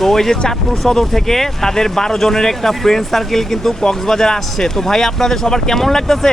তো ওই যে চাঁদপুর সদর থেকে তাদের বারো জনের একটা ফ্রেন্ড সার্কেল কিন্তু কক্সবাজার আসছে। তো ভাই আপনাদের সবার কেমন লাগতেছে?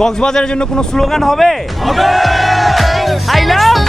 কক্সবাজারের জন্য কোনো স্লোগান হবে? আই love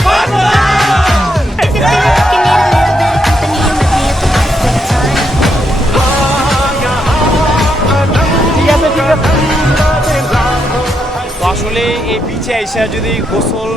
আসলে এই বিচে আইসা যদি গোসল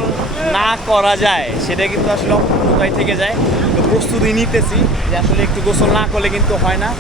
না করা যায় সেটা কিন্তু আসলে অপূর্ণতায় থেকে যায়। তো প্রস্তুতি নিতেছি যে আসলে একটু গোসল না করলে কিন্তু হয় না।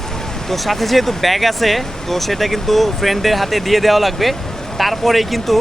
তো সাথে যেহেতু ব্যাগ আছে তো সেটা কিন্তু ফ্রেন্ডদের হাতে দিয়ে দেওয়া লাগবে। তারপরেই কিন্তু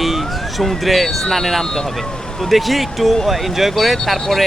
এই সমুদ্রে স্নানে নামতে হবে। তো দেখি একটু এনজয় করে তারপরে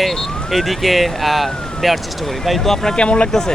এইদিকে দেওয়ার চেষ্টা করি। তাই তো আপনার কেমন লাগতেছে?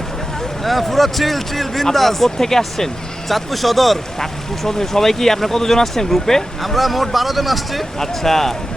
পুরো চিল চিল বিন্দাস। কোথেকে আসছেন? চাঁদপুর সদর। চাঁদপুর সদরে সবাই কি আপনার কতজন আসছেন গ্রুপে? আমরা মোট বারো জন আসছি। আচ্ছা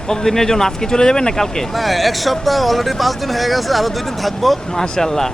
কতদিনের জন্য? আজকে চলে যাবেন না কালকে? না এক সপ্তাহ অলরেডি পাঁচ দিন হয়ে গেছে আরও দুই দিন থাকব। মাশাল্লাহ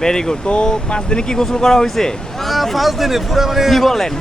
ভেরি গুড তো পাঁচ দিনে কি গোসল করা হয়েছে? পাঁচ দিনে পুরো মানে কি বলেন?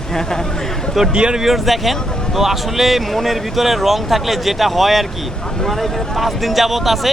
তো ডিয়ার ভিউয়ার্স দেখেন তো আসলে মনের ভিতরে রং থাকলে যেটা হয় আর কি ওনারা এখানে পাঁচ দিন যাবত আছে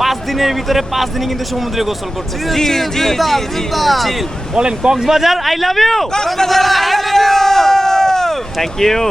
পাঁচ দিনের ভিতরে পাঁচ দিনই কিন্তু সমুদ্রে গোসল করছে জি জি জি জি বলেন Cox's Bazar I love you thank you